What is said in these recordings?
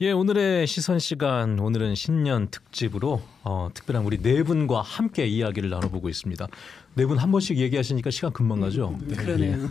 예, 오늘의 시선 시간 오늘은 신년 특집으로 어, 특별한 우리 네 분과 함께 이야기를 나눠보고 있습니다. 네 분 한 번씩 얘기하시니까 시간 금방 가죠. 네, 그러네요.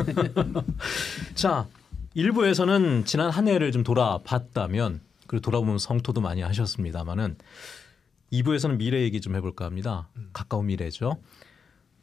자, 1부에서는 지난 한 해를 좀 돌아봤다면 그리고 돌아보면 성토도 많이 하셨습니다만은 2부에서는 미래 얘기 좀 해볼까 합니다. 가까운 미래죠.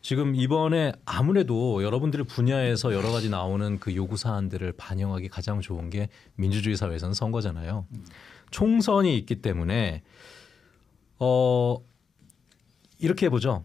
지금 이번에 아무래도 여러분들의 분야에서 여러 가지 나오는 그 요구 사안들을 반영하기 가장 좋은 게 민주주의 사회에서는 선거잖아요. 총선이 있기 때문에 어 이렇게 해보죠.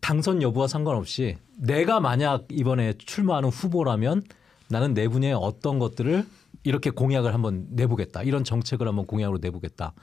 당선 여부와 상관없이 내가 만약 이번에 출마하는 후보라면 나는 내 분야의 어떤 것들을 이렇게 공약을 한번 내보겠다. 이런 정책을 한번 공약으로 내보겠다.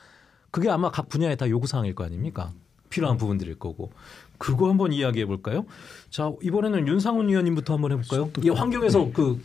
그게 아마 각 분야에 다 요구 사항일 거 아닙니까? 필요한 부분들일 거고. 그거 한번 이야기해 볼까요? 자, 이번에는 윤상훈 의원님부터 한번 해 볼까요? 이 환경에서 그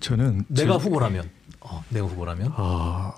저는 내가 제- 후보라면 어, 내가 후보라면 아,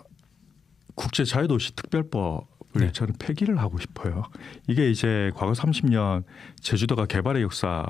국제 자유도시 특별법 을 네. 저는 폐기를 하고 싶어요. 이게 이제 과거 30년 제주도가 개발의 역사를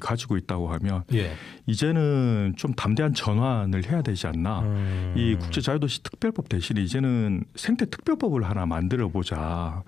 가지고 있다고 하면 예. 이제는 좀 담대한 전환을 해야 되지 않나. 음. 이 국제 자유도시 특별법 대신에 이제는 생태 특별법을 하나 만들어 보자.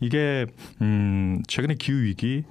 이게 음 최근에 기후 위기에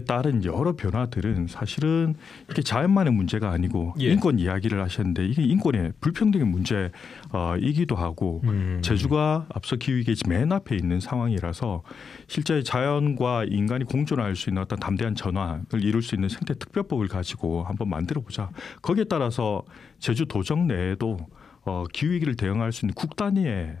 따른 여러 변화들은 사실은 이게 자연만의 문제가 아니고 예. 인권 이야기를 하셨는데 이게 인권의 불평등의 문제이기도 하고 음. 제주가 앞서 기후 위기에 지금 맨 앞에 있는 상황이라서 실제 자연과 인간이 공존할 수 있는 어떤 담대한 전환을 이룰 수 있는 생태 특별법을 가지고 한번 만들어 보자. 거기에 따라서 제주 도정 내에도 어, 기후 위기를 대응할 수 있는 국 단위의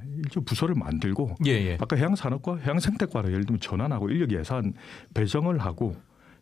일종 부서를 만들고 예, 예. 아까 해양산업과 해양생태과를 예를 들면 전환하고 인력 예산 배정을 하고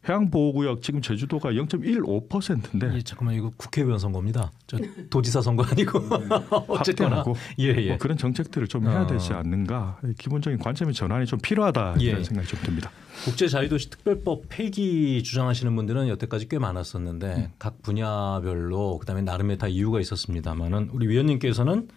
해양보호구역 지금 제주도가 0.15%인데 예, 잠깐만 이거 국회의원 선거입니다. 저 도지사 선거 아니고 어쨌거나 확대하고 예, 예. 뭐 그런 정책들을 좀 해야 어. 되지 않는가 기본적인 관점의 전환이 좀 필요하다 예. 이런 생각이 좀 듭니다. 국제 자유도시 특별법 폐기 주장하시는 분들은 여태까지 꽤 많았었는데 음. 각 분야별로 그다음에 나름의 다 이유가 있었습니다만은 우리 위원님께서는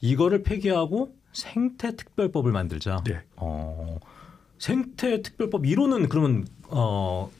이거를 폐기하고 생태 특별법을 만들자. 네. 어, 생태 특별법 1호는 그러면 어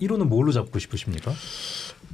1호는 뭘로 잡고 싶으십니까?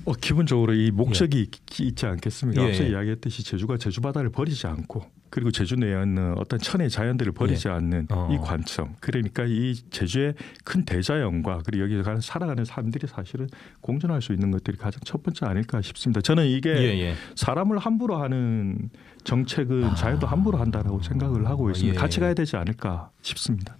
어, 기본적으로 이 목적이 있- 있지 않겠습니까? 예, 앞서 예. 이야기했듯이 제주가 제주 바다를 버리지 않고 그리고 제주 내에 있는 어떤 천의 자연들을 버리지 않는 어. 이 관점. 그러니까 이 제주의 큰 대자연과 그리고 여기서 가는 살아가는 사람들이 사실은 공존할 수 있는 것들이 가장 첫 번째 아닐까 싶습니다. 저는 이게 예, 예. 사람을 함부로 하는 정책은 아. 자연도 함부로 한다라고 생각을 하고 있습니다. 예. 같이 가야 되지 않을까 싶습니다.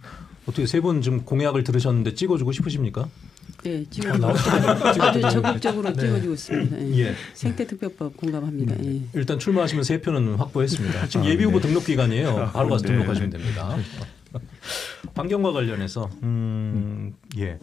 어떻게 세분 지금 공약을 들으셨는데 찍어주고 싶으십니까? 네, 지금 아주 적극적으로 찍어주고 있습니다. 예. 예. 생태특별법 공감합니다. 예. 일단 출마하시면 세 표는 확보했습니다. 지금 예비 후보 등록 기간이에요. 바로 가서 네. 등록하시면 됩니다. 환경과 관련해서 음, 예.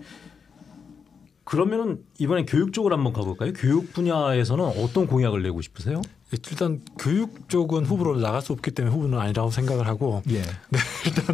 그러면은 이번에 교육 쪽으로 한번 가볼까요? 교육 분야에서는 어떤 공약을 내고 싶으세요? 일단 교육 쪽은 후보로 나갈 수 없기 때문에 후보는 아니라고 생각을 하고 예.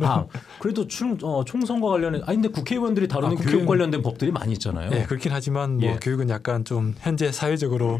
아 그래도 총, 어, 총선과 관련해. 아 근데 국회의원들이 다루는 아, 교육 국회의원- 관련된 법들이 많이 있잖아요. 네, 그렇긴 하지만 뭐 예. 교육은 약간 좀 현재 사회적으로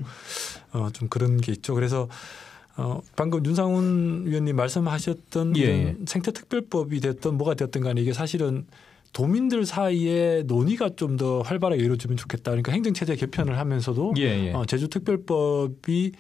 어, 좀 그런 게 있죠. 그래서 어, 방금 윤상훈 위원님 말씀하셨던 예, 예. 생태특별법이 됐든 뭐가 됐든 간에 이게 사실은 도민들 사이에 논의가 좀 더 활발하게 이루어지면 좋겠다. 그러니까 행정체제 개편을 하면서도 예, 예. 어, 제주특별법이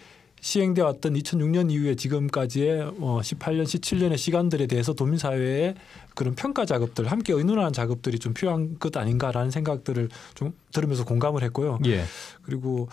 시행돼 왔던 2006년 이후에 지금까지의 어, 18년, 17년의 시간들에 대해서 도민 사회의 그런 평가 작업들 함께 의논하는 작업들이 좀 필요한 것 아닌가라는 생각들을 좀 들으면서 공감을 했고요. 예. 그리고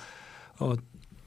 어,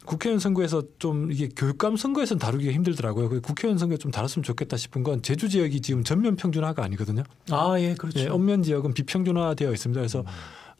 국회의원 선거에서 좀 이게 교육감 선거에서는 다루기가 힘들더라고요. 그 국회의원 선거에 좀 다뤘으면 좋겠다 싶은 건 제주 지역이 지금 전면 평준화가 아니거든요. 아 예, 그렇죠. 네, 엄면 지역은 비평준화되어 있습니다. 그래서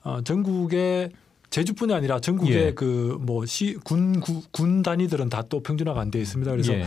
어, 전국의 제주뿐이 아니라 전국의 예. 그뭐 시 군 군 단위들은 다 또 평준화가 안 돼 있습니다. 그래서 예.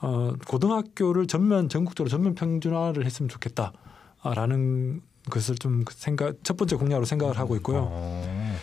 어, 고등학교를 전면 전국적으로 전면 평준화를 했으면 좋겠다라는 것을 좀 생각 첫 번째 공약으로 생각을 하고 있고요. 어.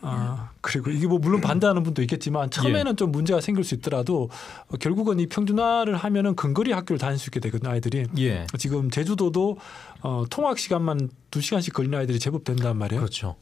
아 그리고 이게 뭐 물론 반대하는 분도 있겠지만 처음에는 좀 문제가 생길 수 있더라도 어, 결국은 이 평준화를 하면은 근거리 학교를 다닐 수 있게 되거든요 아이들이 예. 지금 제주도도 어, 통학 시간만 두 시간씩 걸리는 아이들이 제법 된단 말이에요. 그렇죠.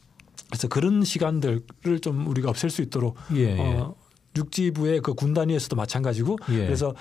그래서 그런 시간들을 좀 우리가 없앨 수 있도록 예. 예. 어, 육지부의 그 군단위에서도 마찬가지고 예. 그래서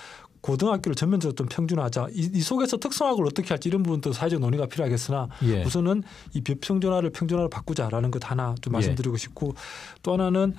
고등학교를 전면적으로 좀 평준화하자. 이, 이 속에서 특성화를 어떻게 할지 이런 부분도 사회적 논의가 필요하겠으나 예. 우선은 이 비평준화를 평준화로 바꾸자라는 것 하나 좀 예. 말씀드리고 싶고 또 하나는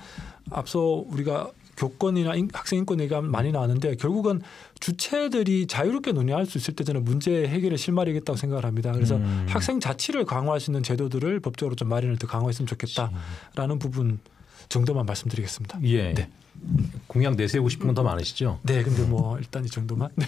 앞서 우리가 교권이나 인- 학생 인권 얘기가 많이 나왔는데 결국은 주체들이 자유롭게 논의할 수 있을 때 저는 문제 해결의 실마리겠다고 생각을 합니다. 그래서 음. 학생 자치를 강화할 수 있는 제도들을 법적으로 좀 마련을 더 강화했으면 좋겠다라는 부분 정도만 말씀드리겠습니다. 예. 네. 공약 내세우고 싶은 건 더 많으시죠? 네, 근데 뭐 일단 이 정도만. 네.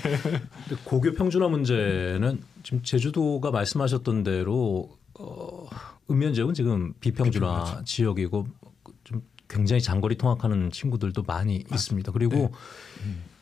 고교 평준화 문제는 지금 제주도가 말씀하셨던 대로 어, 읍면 지역은 지금 비평준화 비평준화죠. 지역이고 좀 굉장히 장거리 통학하는 친구들도 많이 있습니다. 그리고 네.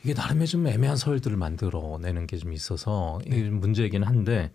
이게 나름의 좀 애매한 서열들을 만들어내는 게 좀 있어서 네. 이게 문제이긴 한데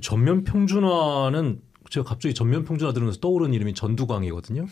전면 평준화는 제가 갑자기 전면 평준화 들으면서 떠오르는 이름이 전두광이거든요.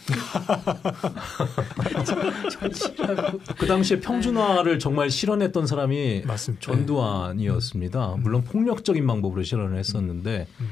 그 당시에 평준화를 정말 실현했던 사람이 맞습니다. 전두환이었습니다. 물론 폭력적인 방법으로 실현을 했었는데, 음.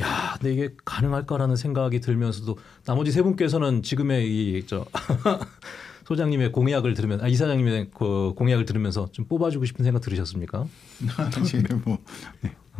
야, 근데 이게 가능할까라는 생각이 들면서도 나머지 세 분께서는 지금의 이저 소장님의 공약을 들으면, 아, 이사장님의 그 공약을 들으면서 좀 뽑아주고 싶은 생각 들으셨습니까? 당신의 뭐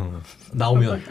어, 나오면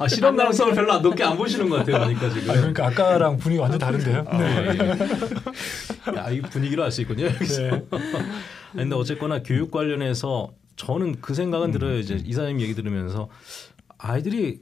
아, 실현 가능성을 별로 안 높게 안 보시는 것 같아요, 그러니까 지금. 아, 그러니까 아까랑 분위기 완전 다른데요. 네. 예. 야, 이 분위기로 알 수 있군요. 여기서. 네. 아니, 근데 어쨌거나 교육 관련해서 저는 그 생각은 들어요. 이제 이사님 얘기 들으면서 아이들이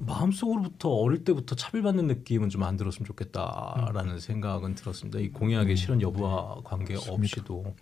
마음속으로부터 어릴 때부터 차별받는 느낌은 좀 안 들었으면 좋겠다라는 생각은 들었습니다. 이 공약의 실현 여부와 관계 없이도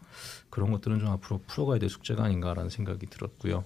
그런 것들은 좀 앞으로 풀어가야 될 숙제가 아닌가라는 생각이 들었고요.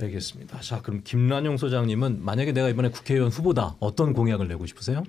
알겠습니다. 자, 그럼 김란용 소장님은 만약에 내가 이번에 국회의원 후보다 어떤 공약을 내고 싶으세요?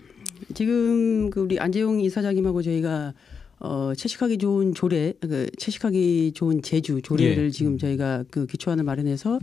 지금 그 우리 안재용 이사장님하고 저희가 어 채식하기 좋은 조례, 그 채식하기 좋은 제주 조례를 예. 지금 저희가 그 기초안을 마련해서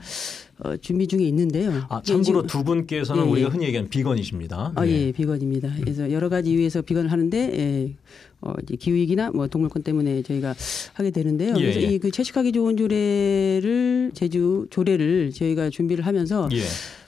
어 준비 중에 있는데요. 아, 이게 참고로 두 분께서는 예, 우리가 예. 흔히 얘기하는 비건이십니다. 아, 네. 예, 비건입니다. 그래서 여러 가지 이유에서 비건을 하는데 예, 어, 이제 기후위기나 뭐 동물권 때문에 저희가 하게 되는데요. 예, 그래서 예. 이그 채식하기 좋은 조례를 제주 조례를 저희가 준비를 하면서 예.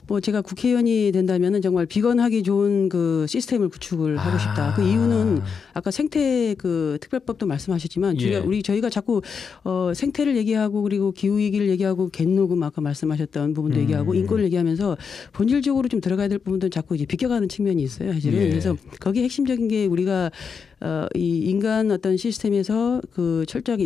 뭐 제가 국회의원이 된다면은 정말 비건하기 좋은 그 시스템을 구축을 하고 싶다. 그 아. 이유는 아까 생태 그 특별법도 말씀하셨지만 예. 우리 저희가 자꾸 어 생태를 얘기하고 그리고 기후 위기를 얘기하고 갯녹음 아까 말씀하셨던 부분도 음. 얘기하고 인권을 얘기하면서 본질적으로 좀 들어가야 될 부분들은 자꾸 이제 비껴가는 측면이 있어요. 사실은 예. 그래서 거기 핵심적인 게 우리가 어, 이 인간 어떤 시스템에서 그 철저하게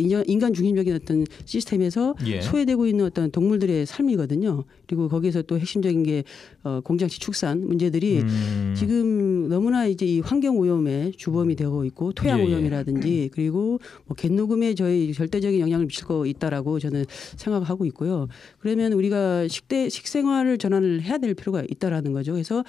인간, 인간 중심적인 어떤 시스템에서 예. 소외되고 있는 어떤 동물들의 삶이거든요. 그리고 거기서 또 핵심적인 게 어, 공장식 축산 문제들이 음. 지금 너무나 이제 이 환경 오염에 주범이 되고 있고 토양 예, 예. 오염이라든지 그리고 뭐 갯녹음에 저희 절대적인 영향을 미칠 거 있다라고 저는 생각하고 있고요. 그러면 우리가 식대 식생활을 전환을 해야 될 필요가 있다라는 거죠. 그래서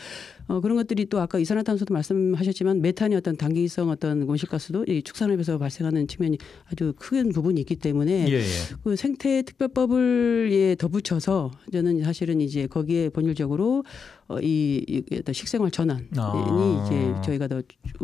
어, 그런 것들이 또 아까 이산화탄소도 말씀하셨지만 메탄이 어떤 단기성 어떤 온실가스도 이 축산업에서 발생하는 측면이 아주 큰 부분이 있기 때문에 예, 예. 그 생태 특별법을 예 덧붙여서 저는 사실은 이제 거기에 본질적으로 어, 이, 이 식생활 전환이 아. 이제 저희가 더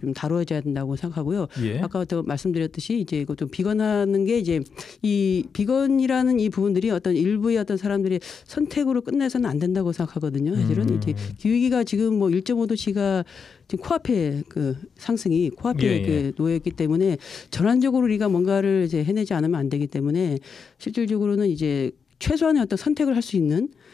좀 다뤄져야 된다고 생각하고요. 예. 아까부터 말씀드렸듯이 이제 이거 좀 비건하는 게 이제 이 비건이라는 이 부분들이 어떤 일부의 어떤 사람들이 선택으로 끝내서는 안 된다고 생각하거든요. 사실은 음. 이제 기후위기가 지금 뭐 1.5도씨가 지금 코앞에 그 상승이 코앞에 예, 예. 그 놓여 있기 때문에 전환적으로 우리가 뭔가를 이제 해내지 않으면 안 되기 때문에 실질적으로는 이제 최소한의 어떤 선택을 할 수 있는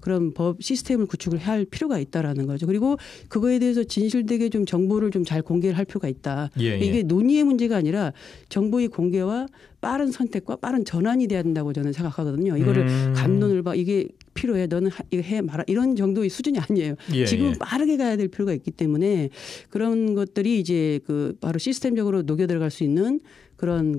그런 법 시스템을 구축을 할 필요가 있다라는 거죠. 그리고 그거에 대해서 진실되게 좀 정보를 좀 잘 공개를 할 필요가 있다. 예, 예. 이게 논의의 문제가 아니라 정보의 공개와 빠른 선택과 빠른 전환이 돼야 된다고 저는 생각하거든요. 이거를 음. 감론을 봐 이게 필요해 너는 하- 이거 해 말아 이런 정도의 수준이 아니에요. 예, 지금 예. 빠르게 가야 될 필요가 있기 때문에 그런 것들이 이제 그 바로 시스템적으로 녹여 들어갈 수 있는 그런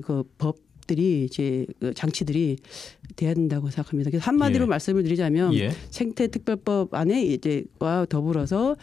그 법 들이 이제 그 장치들이 돼야 된다고 생각합니다. 그래서 한마디로 예. 말씀을 드리자면 예. 생태특별법 안에 이제와 더불어서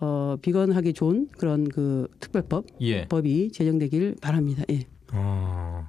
어 비건하기 좋은 그런 그 특별법 예. 법이 제정되길 바랍니다. 예. 어,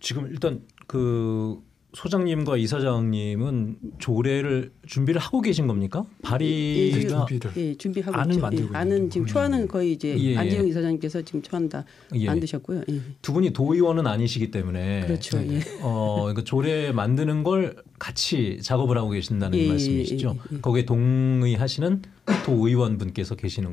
지금 일단 그 소장님과 이사장님은 조례를 준비를 하고 계신 겁니까? 발의가 준비를. 예, 준비하고 안을 있죠. 만들고 예, 안은 있는 지금. 초안은 거의 이제 예, 예. 안재용 이사장님께서 지금 초안 다 예. 만드셨고요. 예. 두 분이 도의원은 아니시기 때문에 그렇죠. 예. 어, 그러니까 조례 만드는 걸 같이 작업을 하고 계신다는 예, 예, 말씀이시죠? 예, 예. 거기에 동의하시는 도 의원 분께서 계시는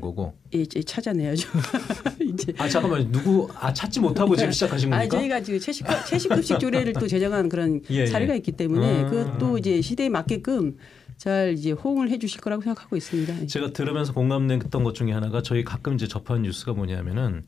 거고. 예, 이제 찾아내야죠. 이제 아 잠깐만 누구 아 찾지 못하고 지금 시작하신 아 겁니까? 저희가 지금 채식 채식급식 조례를 또 제정한 그런 예, 예. 사례가 있기 때문에 음. 그것도 이제 시대에 맞게끔 잘 이제 호응을 해주실 거라고 생각하고 있습니다. 예. 제가 들으면서 공감됐던 것 중에 하나가 저희 가끔 이제 접하는 뉴스가 뭐냐면은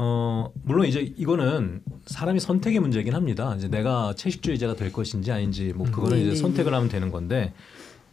어 물론 이제 이거는 사람이 선택의 문제긴 합니다. 이제 내가 채식주의자가 될 것인지 아닌지 뭐 그거는 네, 이제 네, 선택을 하면 되는 건데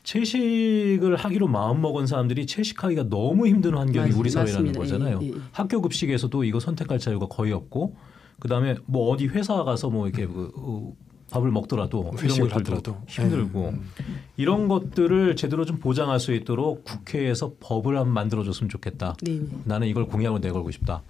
채식을 하기로 마음 먹은 사람들이 채식하기가 너무 힘든 환경이 맞- 우리 사회라는 맞습니다. 거잖아요. 예, 예. 학교 급식에서도 이거 선택할 자유가 거의 없고 그다음에 뭐 어디 회사 가서 뭐 이렇게 그, 어, 밥을 먹더라도 이런 회식을 것들도 하더라도. 힘들고 음. 이런 것들을 제대로 좀 보장할 수 있도록 국회에서 법을 한번 만들어줬으면 좋겠다. 네. 네. 나는 이걸 공약으로 내걸고 싶다.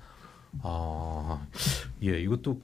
아, 예, 이것도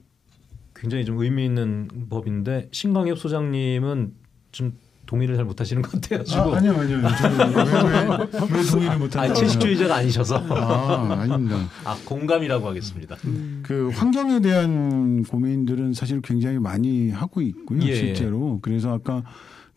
굉장히 좀 의미 있는 법인데 신광엽 소장님은 좀 동의를 잘 못하시는 것 같아가지고 아, 아니요 아니요 왜, 왜, 왜 동의를 못하는 아, 채식주의자가 아니셔서 아 아닙니다. 아 공감이라고 하겠습니다. 그 환경에 대한 고민들은 사실 굉장히 많이 하고 있고요 예, 예. 실제로 그래서 아까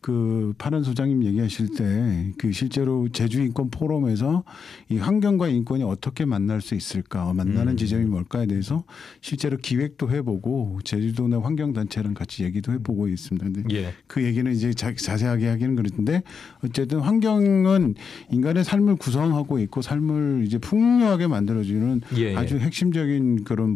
그 파란 소장님 얘기하실 때 그 실제로 제주 인권 포럼에서 이 환경과 인권이 어떻게 만날 수 있을까 만나는 음. 지점이 뭘까에 대해서 실제로 기획도 해보고 제주도 내 환경 단체랑 같이 얘기도 해보고 있습니다. 근데 예, 그 얘기는 이제 자, 자세하게 하기는 그렇는데 어쨌든 환경은 인간의 삶을 구성하고 있고 삶을 이제 풍요하게 만들어주는 예, 예. 아주 핵심적인 그런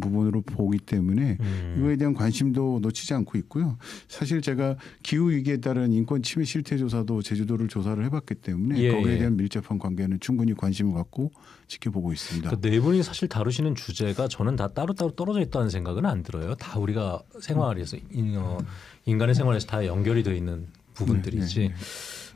부분으로 보기 때문에 음. 이거에 대한 관심도 놓치지 않고 있고요. 사실 제가 기후 위기에 따른 인권 침해 실태 조사도 제주도를 조사를 해봤기 때문에 예, 거기에 예. 대한 밀접한 관계는 충분히 관심을 갖고 지켜보고 있습니다. 그네 분이 사실 다루시는 주제가 저는 다 따로따로 떨어져 있다는 생각은 안 들어요. 다 우리가 생활에서 인, 어, 인간의 생활에서 다 연결이 되어 있는 부분들이지. 네, 네,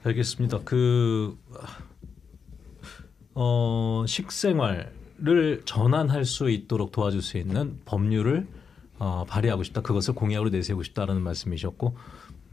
알겠습니다. 그 어, 식생활을 전환할 수 있도록 도와줄 수 있는 법률을 어, 발의하고 싶다. 그것을 공약으로 내세우고 싶다라는 말씀이셨고,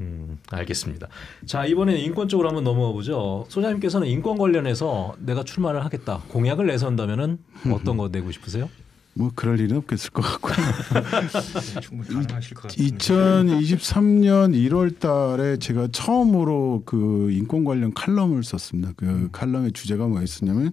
음, 알겠습니다. 자 이번에는 인권 쪽으로 한번 넘어가 보죠. 소장님께서는 인권 관련해서 내가 출마를 하겠다. 공약을 내선다면은 어떤 거 내고 싶으세요? 뭐 그럴 일은 없겠을 것 같고요. 충분히 가능하실 것 같습니다. 2023년 1월 달에 제가 처음으로 그 인권 관련 칼럼을 썼습니다. 그 칼럼의 주제가 뭐였었냐면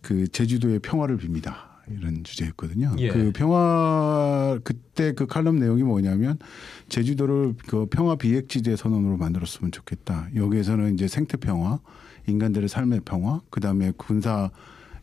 그 제주도의 평화를 빕니다. 이런 주제였거든요. 예. 그 평화 그때 그 칼럼 내용이 뭐냐면 제주도를 그 평화 비핵지대 선언으로 만들었으면 좋겠다. 여기에서는 이제 생태 평화, 인간들의 삶의 평화, 그 다음에 군사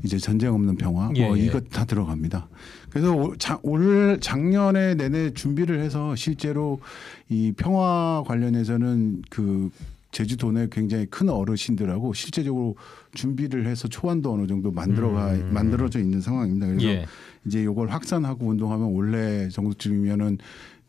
이제 전쟁 없는 평화, 예, 뭐 예. 이것 다 들어갑니다. 그래서 올, 자, 올 작년에 내내 준비를 해서 실제로 이 평화 관련해서는 그 제주도 내 굉장히 큰 어르신들하고 실제적으로 준비를 해서 초안도 어느 정도 만들어가 음. 만들어져 있는 상황입니다. 그래서 예. 이제 이걸 확산하고 운동하면 올해 정도쯤이면은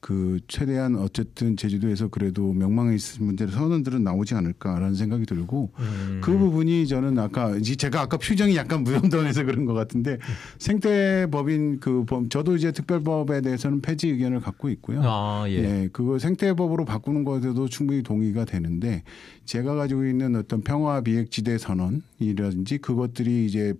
그 최대한 어쨌든 제주도에서 그래도 명망에 있을 문제를 선언들은 나오지 않을까라는 생각이 들고 음. 그 부분이 저는 아까 이제 제가 아까 표정이 약간 무덤덤해서 그런 것 같은데 생태법인 그 법, 저도 이제 특별법에 대해서는 폐지 의견을 갖고 있고요. 아 예. 예, 그거 생태법으로 바꾸는 것에도 충분히 동의가 되는데 제가 가지고 있는 어떤 평화 비핵지대 선언이라든지 그것들이 이제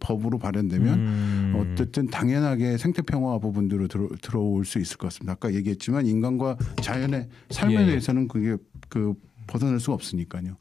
법으로 발현되면 음. 어쨌든 당연하게 생태 평화 부분으로 들어, 들어올 수 있을 것 같습니다. 아까 얘기했지만 인간과 자연의 삶에 예. 대해서는 그게 그 벗어날 수가 없으니까요.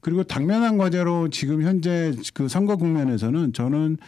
그리고 당면한 과제로 지금 현재 그 선거 국면에서는 저는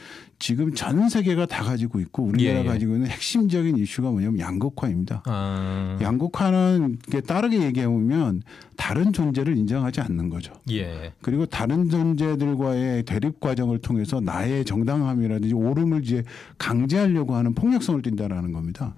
지금 전 세계가 다 가지고 있고 우리나라 예, 예. 가지고 있는 핵심적인 이슈가 뭐냐면 양극화입니다. 아, 양극화는 게 따르게 얘기해 보면 다른 존재를 인정하지 않는 거죠. 예. 그리고 다른 존재들과의 대립 과정을 통해서 나의 정당함이라든지 옳음을 이제 강제하려고 하는 폭력성을 띈다라는 겁니다.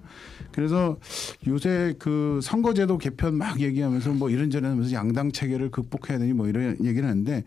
그래서 요새 그 선거제도 개편 막 얘기하면서 뭐 이런저런 하면서 양당 체계를 극복해야 되니 뭐 이런 얘기를 하는데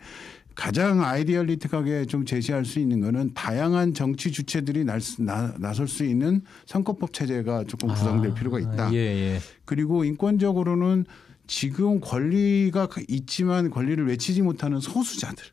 가장 아이디얼리틱하게 좀 제시할 수 있는 거는 다양한 정치 주체들이 날 수- 나, 나설 수 있는 선거법 체제가 조금 구성될 아, 필요가 있다. 예, 예. 그리고 인권적으로는 지금 권리가 있지만 권리를 외치지 못하는 소수자들.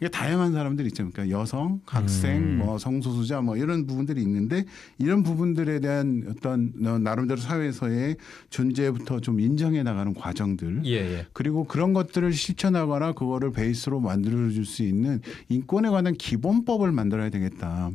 이게 다양한 사람들이 있죠. 그러니까 여성, 학생, 음. 뭐 성소수자 뭐 이런 부분들이 있는데 이런 부분들에 대한 어떤 어, 나름대로 사회에서의 존재부터 좀 인정해 나가는 과정들. 예, 예. 그리고 그런 것들을 실천하거나 그거를 베이스로 만들어 줄 수 있는 인권에 관한 기본법을 만들어야 되겠다.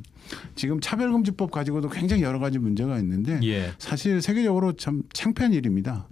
지금 차별금지법 가지고도 굉장히 여러 가지 문제가 있는데 예. 사실 세계적으로 참 창피한 일입니다.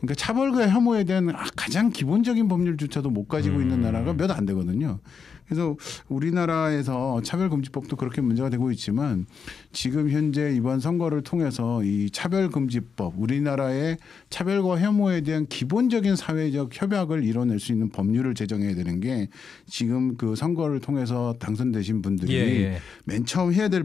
그러니까 차별과 혐오에 대한 아, 가장 기본적인 법률조차도 못 가지고 있는 음. 나라가 몇 안 되거든요. 그래서 우리나라에서 차별금지법도 그렇게 문제가 되고 있지만 지금 현재 이번 선거를 통해서 이 차별금지법 우리나라의 차별과 혐오에 대한 기본적인 사회적 협약을 이뤄낼 수 있는 법률을 제정해야 되는 게 지금 그 선거를 통해서 당선되신 분들이 예, 예. 맨 처음 해야 될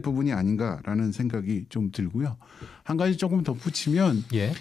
부분이 아닌가라는 생각이 좀 들고요. 한 가지 조금 덧붙이면 예.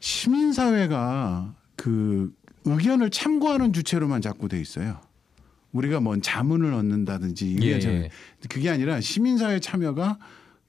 시민사회가 그 의견을 참고하는 주체로만 자꾸 돼 있어요. 우리가 뭔 자문을 얻는다든지 예, 의견 참- 예. 그게 아니라 시민사회 참여가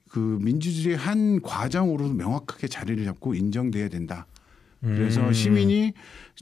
그 민주주의의 한 과정으로 명확하게 자리를 잡고 인정돼야 된다. 그래서 음. 시민이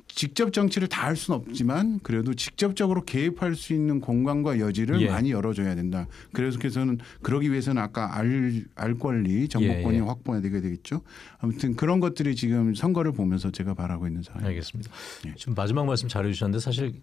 직접 정치를 다 할 수는 없지만 그래도 직접적으로 개입할 수 있는 공간과 여지를 예. 많이 열어줘야 된다. 그래서 그래서는 그러기 위해서는 아까 알, 알 권리 정보권이 예, 예. 확보해야 되게 되겠죠. 아무튼 그런 것들이 지금 선거를 보면서 제가 바라고 있는 사항입니다. 알겠습니다. 예. 지금 마지막 말씀 잘해주셨는데 사실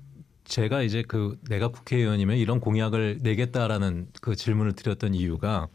제가 이제 그 내가 국회의원이면 이런 공약을 내겠다라는 그 질문을 드렸던 이유가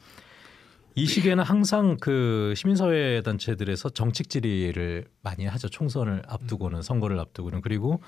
이 시기에는 항상 그 시민사회 단체들에서 정책 질의를 많이 하죠. 총선을 앞두고는 선거를 앞두고는 그리고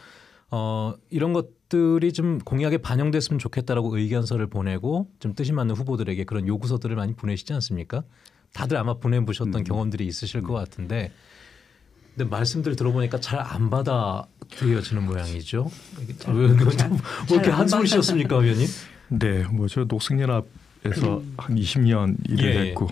어 이런 것들이 좀 공약에 반영됐으면 좋겠다라고 의견서를 보내고 좀 뜻이 맞는 후보들에게 그런 요구서들을 많이 보내시지 않습니까? 다들 아마 보내보셨던 경험들이 있으실 것 같은데 근데 말씀들 들어보니까 잘 안 받아들여지는 모양이죠. 아, 왜, 왜, 왜 이렇게 안 한숨을 쉬었습니까, 의원님? 네, 뭐 저 녹색연합에서 한 20년 일을 예, 예. 했고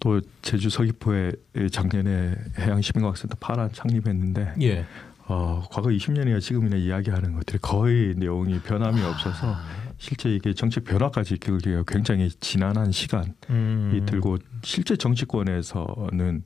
또 제주 서귀포에 작년에 해양시민과학센터 파란 창립했는데 예. 어, 과거 20년이나 지금이나 이야기하는 것들이 거의 내용이 변함이 없어서 실제 이게 정책 변화까지 이끌기가 굉장히 지난한 시간이 음. 들고 실제 정치권에서는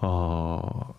어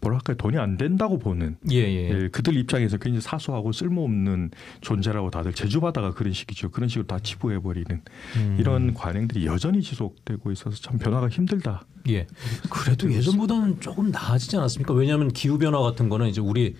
뭐랄까 돈이 안 된다고 보는 예, 예. 예, 그들 입장에서 굉장히 사소하고 쓸모없는 존재라고 다들 제주 바다가 그런 식이죠. 그런 식으로 다 치부해 버리는 음. 이런 관행들이 여전히 지속되고 있어서 참 변화가 힘들다. 예. 그래도 예전보다는 조금 나아지지 않았습니까? 왜냐하면 기후 변화 같은 거는 이제 우리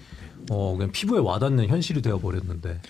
어 그냥 피부에 와닿는 현실이 되어 버렸는데.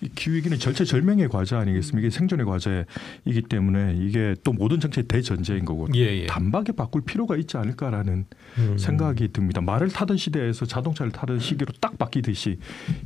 이 기후위기는 절체절명의 과제 아니겠습니까? 이게 생존의 과제이기 때문에 이게 또 모든 정책의 대전제인 거고 예, 예. 단박에 바꿀 필요가 있지 않을까라는 음. 생각이 듭니다. 말을 타던 시대에서 자동차를 타던 시기로 딱 바뀌듯이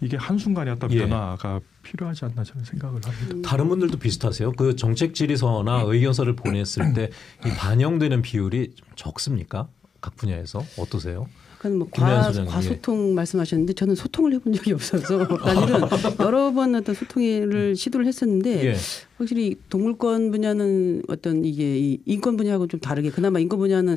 이게 한 순간에 어떤 예. 변화가 필요하지 않나 저는 생각을 합니다. 다른 분들도 비슷하세요? 그 정책 질의서나 의견서를 보냈을 때 이 반영되는 비율이 좀 적습니까? 각 분야에서 어떠세요? 아까 뭐 과, 소장님, 과소통 말씀하셨는데 저는 소통을 해본 적이 없어서 사실은 여러 번 어떤 소통을 시도를 했었는데 예. 확실히 동물권 분야는 어떤 이게 이 인권 분야하고 좀 다르게 그나마 인권 분야는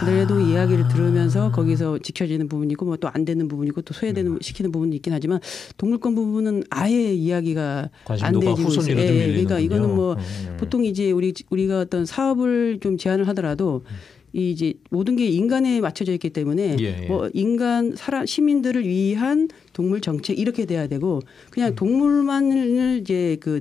그래도 이야기를 들으면서 거기서 지켜지는 부분이 있고 뭐 또 안 되는 부분이 있고 또 소외되는 시키는 부분이 있긴 하지만 동물권 부분은 아예 이야기가 안 되지고 있어요. 좀 예, 밀리는군요. 그러니까 이거는 뭐 음. 보통 이제 우리 우리가 어떤 사업을 좀 제안을 하더라도 이 이제 모든 게 인간에 맞춰져 있기 때문에 예, 예. 뭐 인간 사람 시민들을 위한 동물 정책 이렇게 돼야 되고 음. 그냥 동물만을 이제 그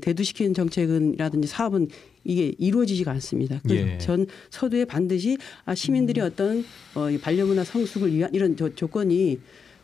대두시키는 정책은이라든지 사업은 이게 이루어지지가 않습니다. 예. 음. 전 서두에 반드시 아 시민들이 어떤 어, 이 반려문화 성숙을 위한 이런 조, 조건이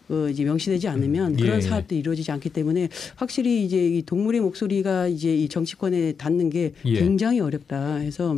어, 이제 명시되지 않으면 예, 그런 예. 사업도 이루어지지 않기 때문에 확실히 이제 이 동물의 목소리가 이제 이 정치권에 닿는 게 예. 굉장히 어렵다. 해서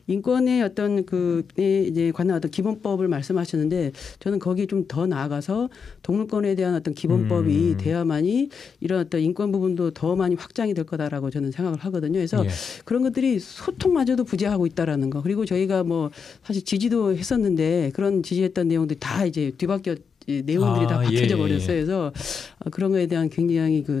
인권의 어떤 그에 이제 관한 어떤 기본법을 말씀하셨는데 저는 거기에 좀 더 나아가서 동물권에 대한 어떤 기본법이 음. 돼야만이 이런 어떤 인권 부분도 더 많이 확장이 될 거다라고 저는 생각을 하거든요. 그래서 예. 그런 것들이 소통마저도 부재하고 있다라는 거. 그리고 저희가 뭐 사실 지지도 했었는데 그런 지지했던 내용들이 다 이제 뒤바뀌어 이 내용들이 다 아, 바뀌어져 예, 예. 버렸어요. 그래서 어, 그런 거에 대한 굉장히 그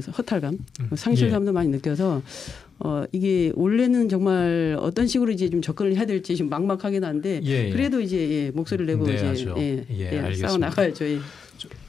허탈감, 음. 상실감도 많이 느껴서 어 이게 원래는 정말 어떤 식으로 이제 좀 접근을 해야 될지 좀 막막하긴 한데 예, 예. 그래도 이제 예, 목소리를 내고 네, 이제. 예, 예, 예. 싸워 나가야죠. 예.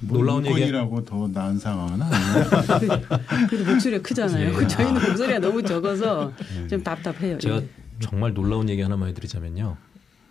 놀라운 얘기- 인권이라고 더 나은 상황은 아니에요. 그래도 목소리가 크잖아요. 예. 저희는 목소리가 너무 적어서 좀 답답해요. 제가 예. 정말 놀라운 얘기 하나만 해드리자면요.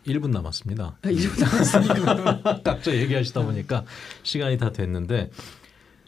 1분 남았습니다. 아, 이 정도 남았으니까. 각자 얘기하시다 보니까 시간이 다 됐는데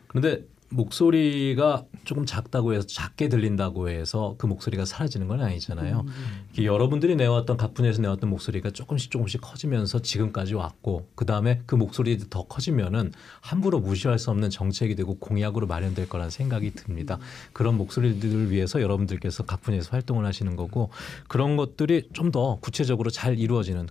그런데 목소리가 조금 작다고 해서 작게 들린다고 해서 그 목소리가 사라지는 건 아니잖아요. 이게 여러분들이 내왔던 가분에서 내왔던 목소리가 조금씩 조금씩 커지면서 지금까지 왔고 그 다음에 그 목소리도 더 커지면은 함부로 무시할 수 없는 정책이 되고 공약으로 마련될 거라는 생각이 듭니다. 그런 목소리들을 위해서 여러분들께서 가분에서 활동을 하시는 거고 그런 것들이 좀 더 구체적으로 잘 이루어지는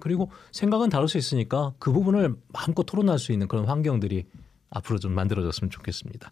그리고 생각은 다를 수 있으니까 그 부분을 마음껏 토론할 수 있는 그런 환경들이 앞으로 좀 만들어졌으면 좋겠습니다.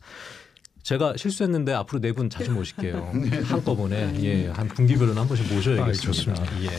제가 실수했는데 앞으로 네 분 자주 모실게요. 한꺼번에 예, 한 분기별로는 한 번씩 모셔야겠습니다. 아, 좋습니다. 예.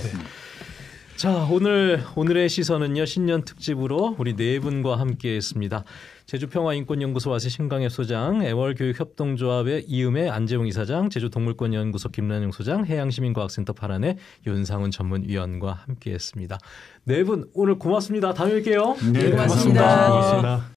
자 오늘 오늘의 시선은요 신년 특집으로 우리 네 분과 함께 했습니다. 제주평화인권연구소 와세 신강엽 소장, 애월교육협동조합의 이음의 안재웅 이사장, 제주동물권연구소 김란영 소장, 해양시민과학센터 파란의 윤상훈 전문위원과 함께했습니다. 네 분 오늘 고맙습니다. 다음에 뵐게요. 네, 고맙습니다. 고맙습니다.